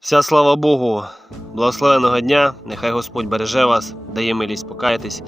Вся слава Богу, благословеного дня, нехай Господь береже вас, дає милість покаятись,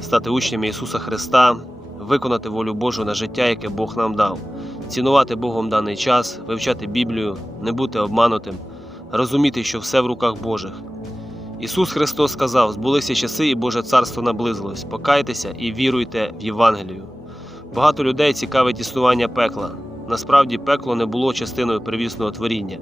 стати учнями Ісуса Христа, виконати волю Божу на життя, яке Бог нам дав, цінувати Богом даний час, вивчати Біблію, не бути обманутим, розуміти, що все в руках Божих. Ісус Христос сказав: збулися часи, і Боже царство наблизилось. Покайтеся і віруйте в Євангелію. Багато людей цікавить існування пекла. Насправді, пекло не було частиною первісного творіння.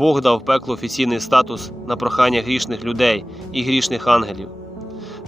Бог дав пеклу офіційний статус на прохання грішних людей і грішних ангелів.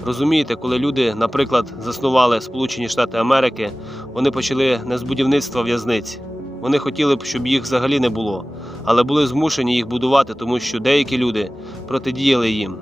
Розумієте, коли люди, наприклад, заснували Сполучені Штати Америки, вони почали не з будівництва в'язниць. Вони хотіли б, щоб їх взагалі не було, але були змушені їх будувати, тому що деякі люди протидіяли їм.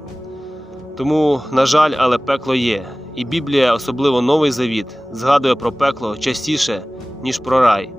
Тому, на жаль, але пекло є. І Біблія, особливо Новий Завіт, згадує про пекло частіше, ніж про рай.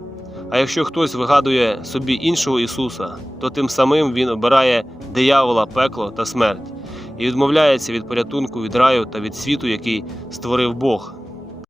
А якщо хтось вигадує собі іншого Ісуса, то тим самим він обирає диявола, пекло та смерть і відмовляється від порятунку від раю та від світу, який створив Бог